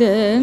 रे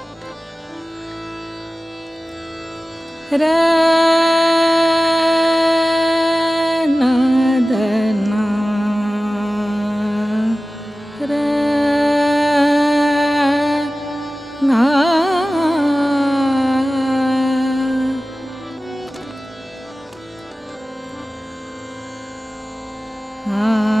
Ah.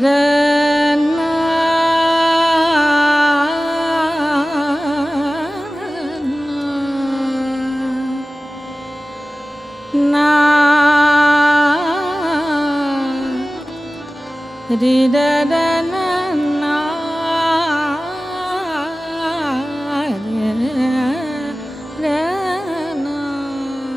ra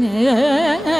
Yeah.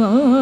oh.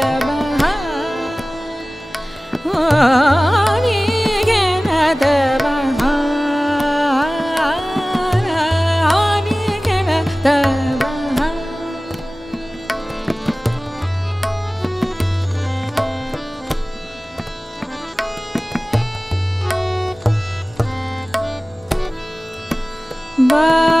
Bye.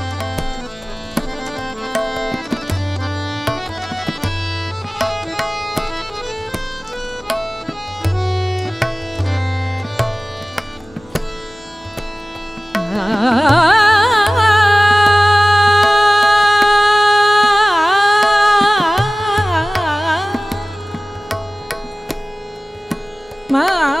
什么啊？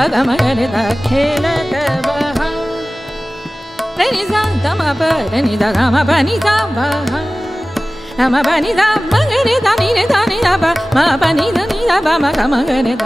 పదమగని దక్షిణ తవహ దని సంతమ పదని దగమ పని సంభహ నమ పని దమగని దని దని దబ మ పని దని దబ మగ మగని ద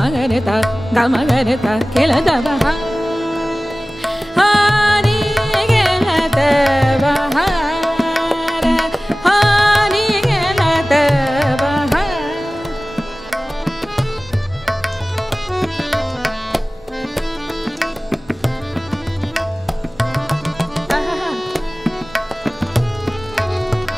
మగని ద గమగని ద కెల దవహ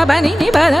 ba ba ni ni ba da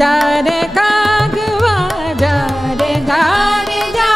jare jare ja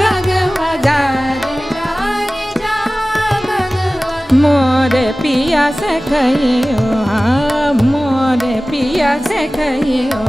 kagwa jare मोरे पिया से कहियो हाँ मोरे पिया से कहियो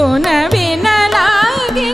उन बिन लागी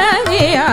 न जिया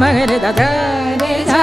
दा मगरे दा दा रे जा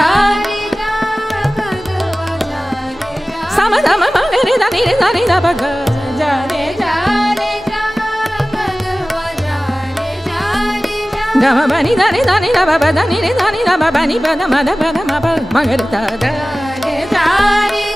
सम सम मगरे दा नी रे दा नी दा बग जा रे जा गम बनी दा नी दा नी दा बा बा दा नी रे दा नी दा बा नी दा मा दा बा दा मा बा मगरे दा दा रे जा रे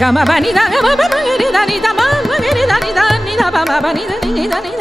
गम बनी दा दा नी दा मा दा दा दा बा नी नी नी नी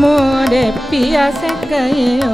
मोरे पिया से कहियो,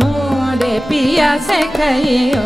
मोरे पिया से कहियो,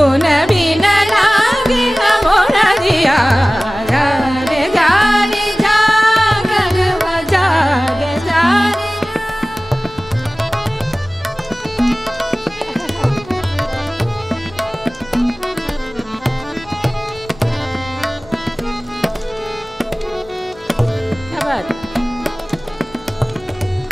उन बिन लागे न मोरा जिया।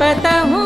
पतहु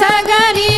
सगरी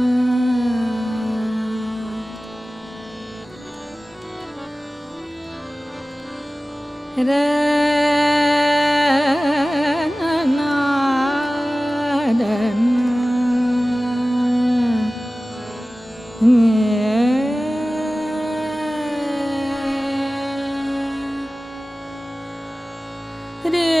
it is.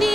नि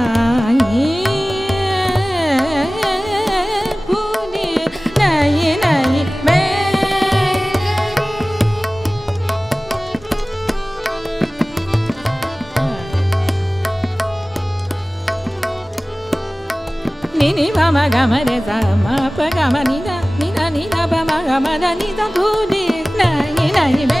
ni ni ba ma ga ma re sa ma pa ga ma ni da ni da ni da ba ma ga ma da ni da pu ni na ni na ni me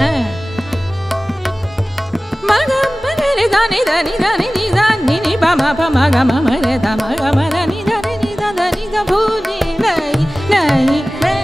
Ah. ma ga ma re da ni da ni da ni ni da ni ni ba ma pa ma ga ma ma re da ma ga ma da ni da ni ni da da ni da pu ni na ni na ni me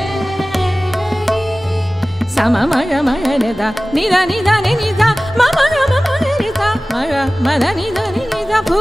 sa ma ma ga ma re da ni da ni da ni ni da ma ma மழ மதனி தனி நிதபூ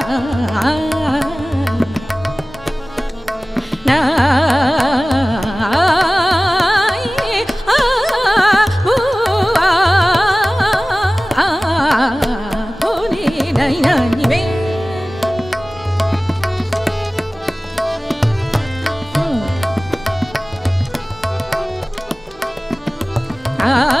ah,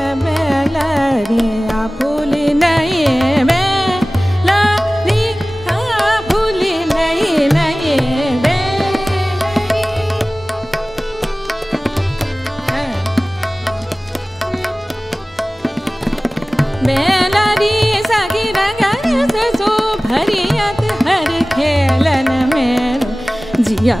yeah,